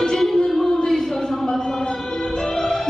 Gecenin ırmağında yüzüyor zambaklar.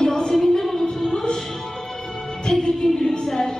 Yaseminler unutulmuş, tedirgin gülümser.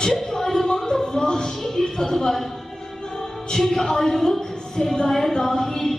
Çünkü ayrılmanın vahşi bir tadı var. Çünkü ayrılık sevdaya dahil.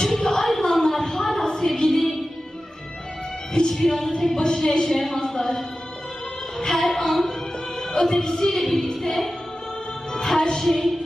Çünkü ayrılanlar hala sevgili. Hiçbir anı tek başına yaşayamazlar. Her an ötekisiyle birlikte her şey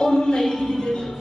onunla ilgilidir.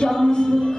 Yalnızlık,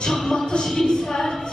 çakmak taşı gibi sert,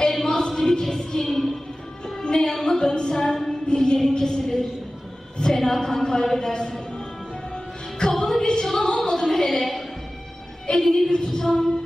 elmas gibi keskin. Ne yanına dönsen bir yerin kesilir, fena kan kaybedersin. Kapını bir çalan olmadı mı hele? Elini bir tutan,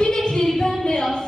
bilekleri bembeyaz,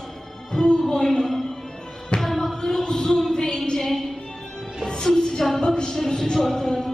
kuğu boynu, parmakları uzun ve ince, sımsıcak bakışları suç ortağı,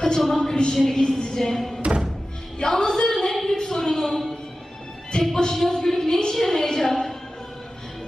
kaçamak gülüşleri gizlice.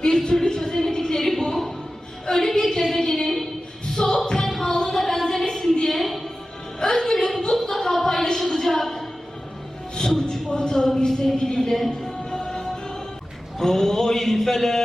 Bir türlü çözemedikleri bu, ölü bir gezegenin soğuk tenhalığına benzemesin diye özgürlük mutlaka paylaşılacak. Suç ortağı bir sevgiliyle. Oy felek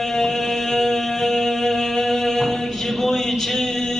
jibo için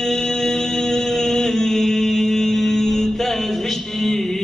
tezmiştim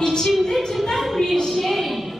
İçimde tüten bir şey.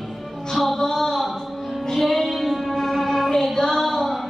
Hava, renk, eda,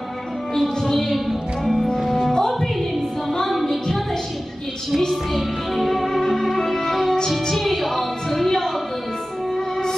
iklim. O benim zaman mekan aşıp geçmiş sevgilim. Çiçeği altın yaldız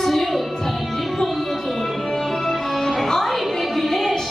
Suyu terli pulludur Ay ve güneş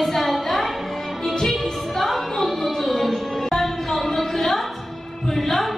ezelden iki İstanbulludur. Ben kalma kırat pırlantadan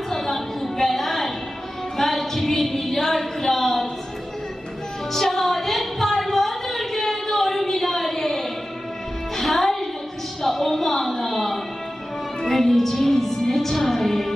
Öleceğiz ne çare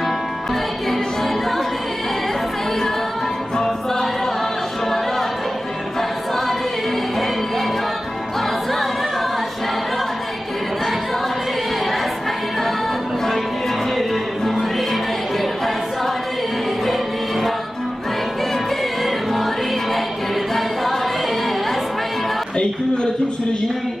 Eğitim öğretim sürecinin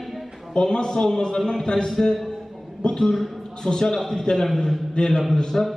olmazsa olmazlarından bir tanesi de bu tür sosyal aktivitelerdir değerli arkadaşlar.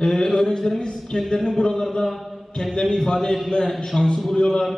Ee, öğrencilerimiz kendilerini buralarda kendilerini ifade etme şansı buluyorlar,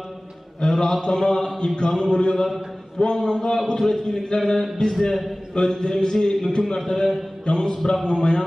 e, rahatlama imkanı buluyorlar. Bu anlamda bu tür etkinliklerde biz de öğrencilerimizi mümkün mertebe yalnız bırakmamaya,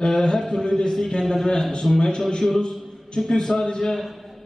e, her türlü desteği kendilerine sunmaya çalışıyoruz. Çünkü sadece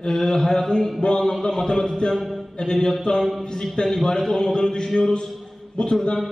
e, hayatın bu anlamda matematikten, edebiyattan, fizikten ibaret olmadığını düşünüyoruz. Bu türden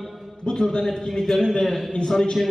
bu türden etkinliklerin de insan için,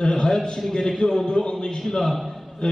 e, hayat için gerekli olduğu anlayışıyla e,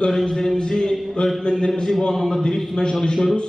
öğrencilerimizi, öğretmenlerimizi bu anlamda diri tutmaya çalışıyoruz.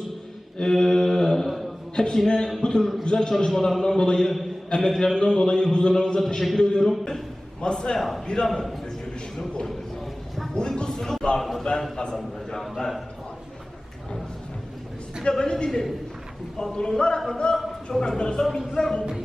E, hepsine bu tür güzel çalışmalarından dolayı, emeklerinden dolayı huzurlarınıza teşekkür ediyorum. Masaya bir anın dökülüşünü koydu. Uykusunu vardı ben kazandıracağım ben. Bir de beni dinleyin. Pantolonlar hakkında çok enteresan bilgiler buldum.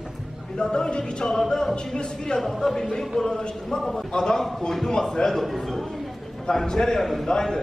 Milattan önceki çağlarda Çin ve Sibirya'da da bilmeyi kolaylaştırmak amacıyla Adam koydu masaya dokuzu. Pencere yanındaydı.